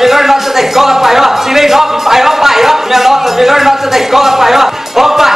melhor nota da escola, pai, ó. Tirei nove, pai, ó, pai, ó. Minha nota, melhor nota da escola, pai, ó. Ó, pai.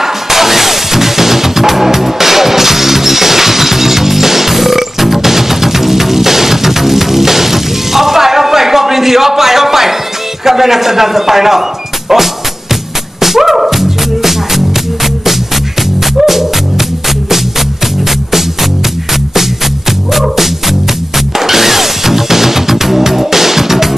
Ó, pai, ó, pai, compreendi. Ó, pai, ó, pai. Acabei nessa dança, pai, não. Ó.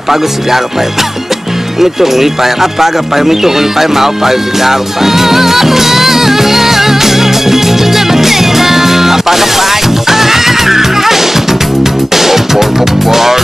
apaga o cigarro, pai. Muito ruim, pai. Apaga, pai. Muito ruim, pai. Mal, pai. O cigarro, pai. Apaga, pai. Apaga, pai.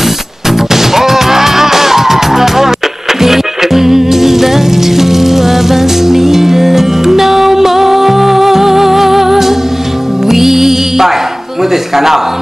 Pai, muda esse canal.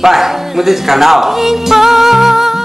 Pai, muda esse canal.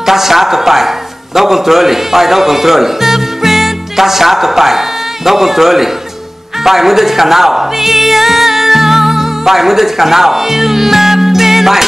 Tá chato, pai. Dá o controle. Pai, dá o controle. Tá chato, pai. Dá o controle. Pai, muda de canal. Pai, muda de canal. Pai.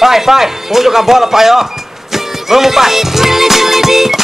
Pai, pai, vamos jogar bola, pai, ó. Vamos, pai.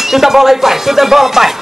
Chuta a bola aí, pai. Chuta a bola, pai.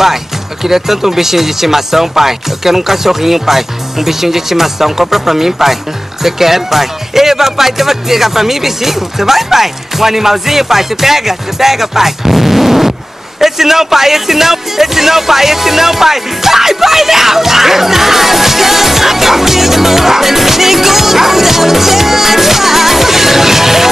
Pai, eu queria tanto um bichinho de estimação, pai. Eu quero um cachorrinho, pai. Um bichinho de estimação. Compra pra mim, pai. Você quer, pai? Ei, papai, você vai pegar pra mim, bichinho? Você vai, pai? Um animalzinho, pai? Você pega? Você pega, pai? Esse não, pai, esse não, esse não, pai, esse não, pai. Ai, pai, não!